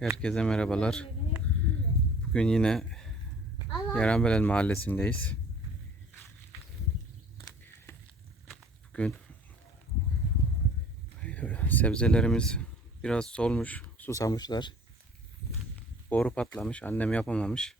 Herkese merhabalar. Bugün yine Yaranbelen mahallesindeyiz. Bugün sebzelerimiz biraz solmuş, susamışlar. Boru patlamış, annem yapamamış.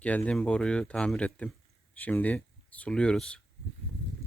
Geldiğim boruyu tamir ettim. Şimdi suluyoruz.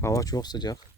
Hava çok sıcak.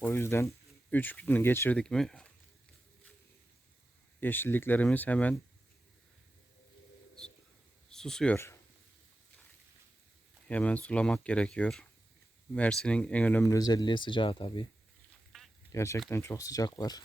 O yüzden 3 gün geçirdik mi yeşilliklerimiz hemen susuyor. Hemen sulamak gerekiyor. Mersin'in en önemli özelliği sıcağı tabii. Gerçekten çok sıcak var.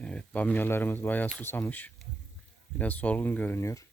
Evet, bamyalarımız bayağı susamış. Biraz solgun görünüyor.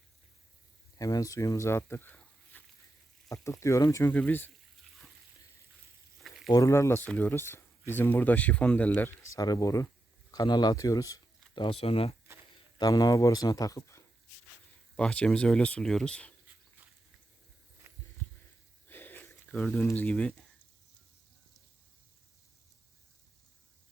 Hemen suyumuzu attık. Attık diyorum çünkü biz borularla suluyoruz. Bizim burada şifon derler. Sarı boru. Kanala atıyoruz. Daha sonra damlama borusuna takıp bahçemizi öyle suluyoruz. Gördüğünüz gibi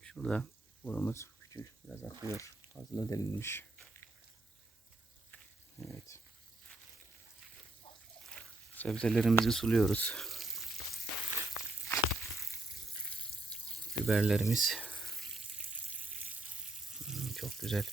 şurada borumuz küçük biraz akıyor. Fazla delinmiş. Evet. Sebzelerimizi suluyoruz. Biberlerimiz. Hmm, Çok güzel.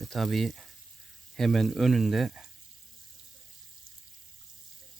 Ve tabii hemen önünde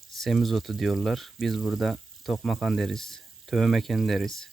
semizotu diyorlar. Biz burada tokmakan deriz. Tövmeken deriz.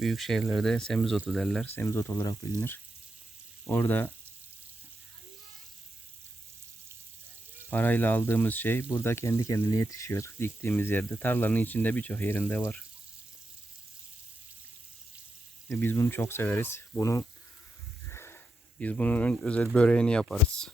Büyük şehirlerde semizotu derler. Semizot olarak bilinir. Orada parayla aldığımız şey burada kendi kendine yetişiyor. Diktiğimiz yerde. Tarlanın içinde birçok yerinde var. Ve biz bunu çok severiz. Bunu biz bunun özel böreğini yaparız.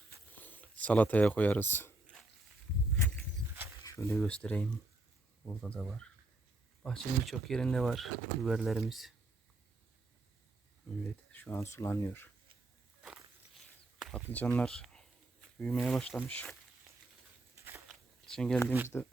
Salataya koyarız. Şöyle göstereyim. Burada da var. Bahçenin birçok yerinde var biberlerimiz. Evet, şu an sulanıyor. Patlıcanlar büyümeye başlamış. Geçen geldiğimizde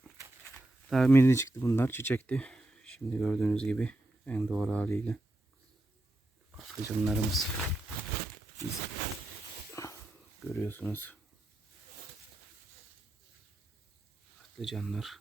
daha mini çıktı bunlar, çiçekti. Şimdi gördüğünüz gibi en doğru haliyle patlıcanlarımız. Biz görüyorsunuz. Patlıcanlar.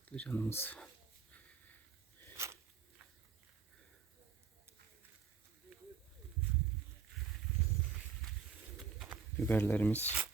Patlıcanımız. Biberlerimiz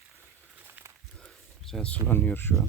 güzel sulanıyor şu an.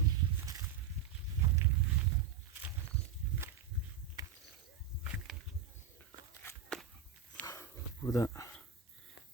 Burada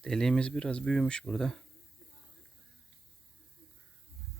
deliğimiz biraz büyümüş burada.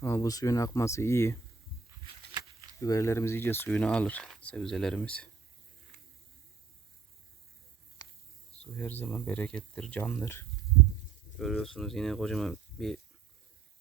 Ama bu suyun akması iyi. Biberlerimiz iyice suyunu alır. Sebzelerimiz. Su her zaman berekettir, candır. Görüyorsunuz yine kocaman bir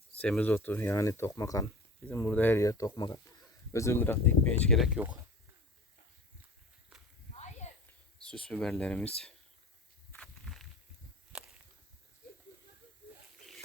semizotu yani tokmakan. Bizim burada her yer tokmakan. Özel olarak dikmeye hiç gerek yok. Süs biberlerimiz.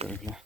Şöyle.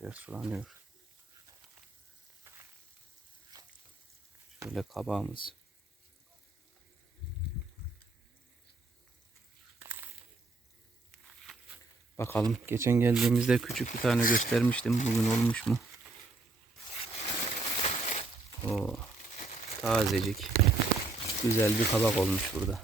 Biraz sulanıyor. Şöyle kabağımız. Bakalım. Geçen geldiğimizde küçük bir tane göstermiştim. Bugün olmuş mu? O tazecik. Güzel bir kabak olmuş burada.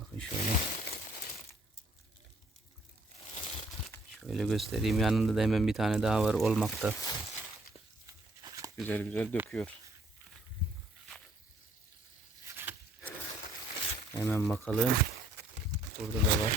Bakın şöyle. Şöyle göstereyim. Yanında da hemen bir tane daha var olmakta. Güzel güzel döküyor. Hemen bakalım. Burada da var.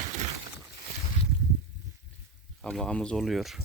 Kabağımız oluyor.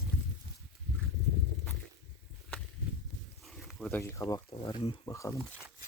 Buradaki kabakta var mı? Bakalım.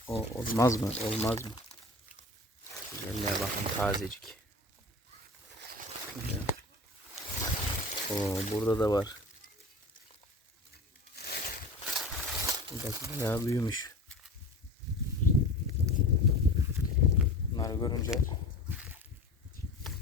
O olmaz mı? Olmaz mı? Güzeller bakın tazecik. Güzel. Oo, burada da var. Buradaki bayağı büyümüş. Bunları görünce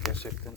gerçekten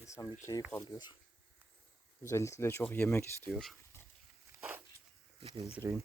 insan bir keyif alıyor. Özellikle çok yemek istiyor. Gezdireyim.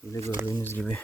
Şöyle gördüğünüz gibi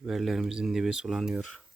biberlerimizin dibi sulanıyor.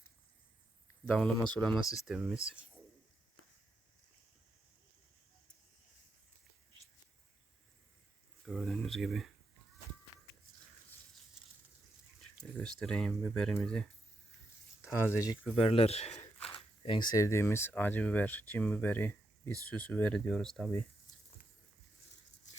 Damlama sulama sistemimiz. Gördüğünüz gibi. Şöyle göstereyim biberimizi. Tazecik biberler. En sevdiğimiz acı biber, cin biberi, biz süs biberi diyoruz tabi.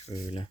Şöyle.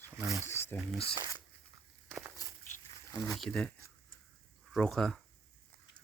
Sulama sistemimiz. Tabii ki de roka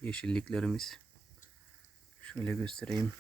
yeşilliklerimiz. Şöyle göstereyim.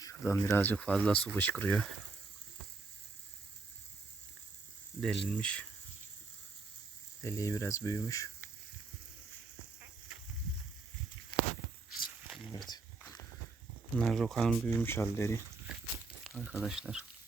Şuradan birazcık fazla su fışkırıyor. Delinmiş. Deliği biraz büyümüş. Evet. Bunlar rokanın büyümüş halleri. Arkadaşlar.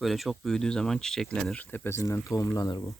Böyle çok büyüdüğü zaman çiçeklenir. Tepesinden tohumlanır bu.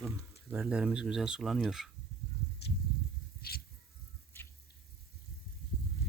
Bakalım biberlerimiz güzel sulanıyor.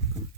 Bakın.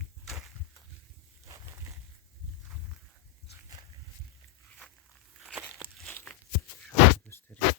Şöyle göstereyim.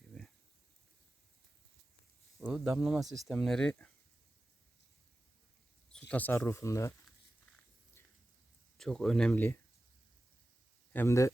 Gibi. Bu damlama sistemleri su tasarrufunda çok önemli. Hem de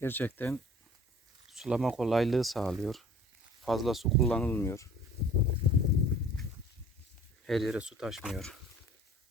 gerçekten sulama kolaylığı sağlıyor. Fazla su kullanılmıyor. Her yere su taşmıyor.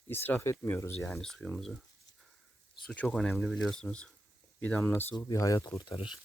İsraf etmiyoruz yani suyumuzu. Su çok önemli biliyorsunuz. Bir damla su bir hayat kurtarır.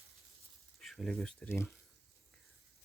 Şöyle göstereyim.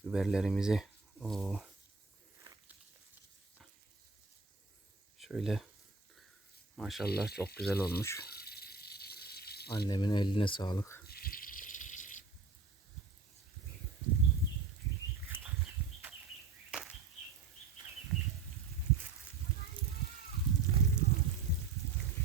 Biberlerimizi. Oo. Şöyle maşallah çok güzel olmuş. Annemin eline sağlık.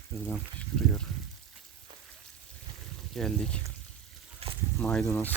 Şuradan fışkırıyor. Geldik. Maydanoz.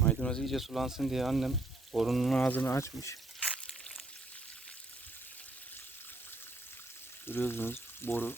Maydanoz iyice sulansın diye annem borunun ağzını açmış. Görüyorsunuz boru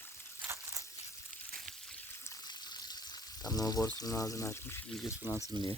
Damlama borusunun ağzını açmış iyice sulansın diye.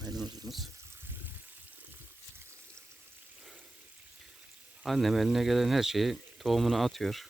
Maydanozumuz. Annem eline gelen her şeyi tohumunu atıyor.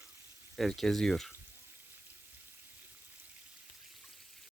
Herkes yiyor.